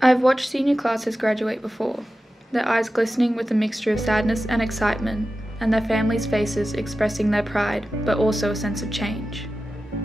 I have watched senior classes graduate before, their eyes glistening with a mixture of sadness and excitement, and their families' faces expressing their pride but also a sense of change.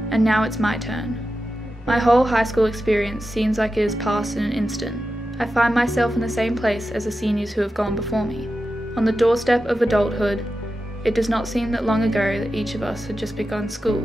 And now it's my turn. My whole high school experience seems like it has passed in an instant. I find myself in the same place as the seniors who have gone before me. On the doorstep of adulthood, it does not seem that long ago that each of us had just begun school,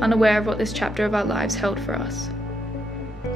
unaware of what this chapter of our lives held for us.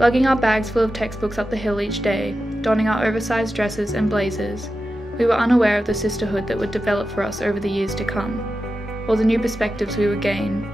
Lugging our bags full of textbooks up the hill each day, donning our oversized dresses and blazers, we were unaware of the sisterhood that would develop for us over the years to come, or the new perspectives we would gain,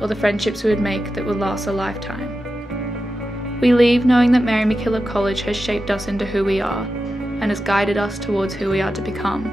or the friendships we would make that would last a lifetime. We leave knowing that Mary MacKillop College has shaped us into who we are and has guided us towards who we are to become.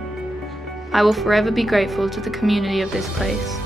I will forever be grateful to the community of this place.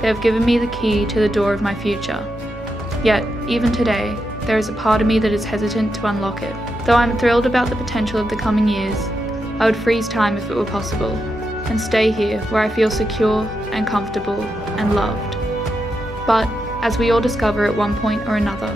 They have given me the key to the door of my future. Yet, even today, there is a part of me that is hesitant to unlock it. Though I am thrilled about the potential of the coming years, I would freeze time if it were possible and stay here where I feel secure and comfortable and loved. But, as we all discover at one point or another,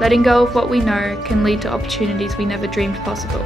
Letting go of what we know can lead to opportunities we never dreamed possible.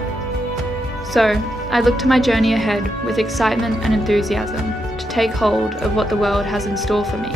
So, I look to my journey ahead with excitement and enthusiasm to take hold of what the world has in store for me.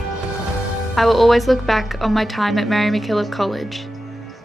I will always look back on my time at Mary MacKillop College,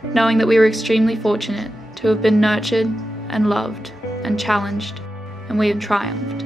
knowing that we were extremely fortunate to have been nurtured and loved and challenged, and we have triumphed.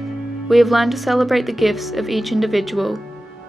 We have learned to celebrate the gifts of each individual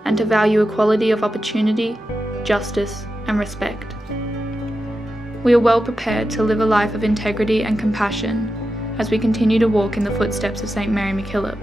and to value equality of opportunity, justice, and respect we are well prepared to live a life of integrity and compassion as we continue to walk in the footsteps of St. Mary MacKillop.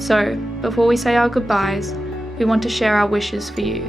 So, before we say our goodbyes, we want to share our wishes for you,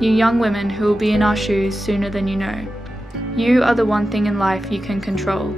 you young women who will be in our shoes sooner than you know. You are the one thing in life you can control.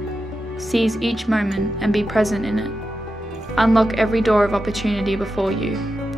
Seize each moment and be present in it. Unlock every door of opportunity before you.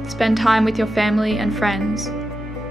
Spend time with your family and friends.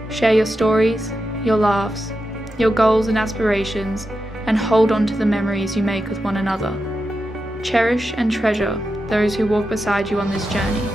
Share your stories, your laughs, your goals and aspirations, and hold on to the memories you make with one another. Cherish and treasure those who walk beside you on this journey.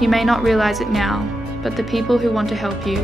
You may not realize it now, but the people who want to help you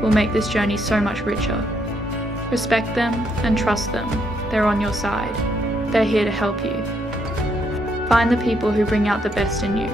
will make this journey so much richer. Respect them and trust them. They're on your side. They're here to help you. Find the people who bring out the best in you.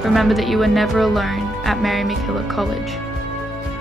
Remember that you are never alone at Mary MacKillop College.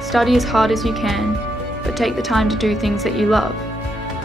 Study as hard as you can but take the time to do things that you love.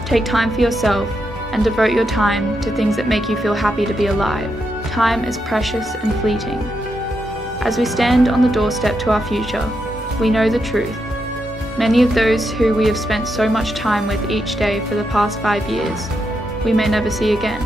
Take time for yourself and devote your time to things that make you feel happy to be alive. Time is precious and fleeting. As we stand on the doorstep to our future, we know the truth. Many of those who we have spent so much time with each day for the past five years, we may never see again.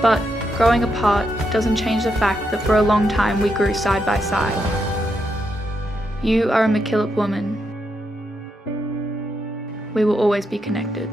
But growing apart doesn't change the fact that for a long time we grew side by side. You are a MacKillop woman we will always be connected.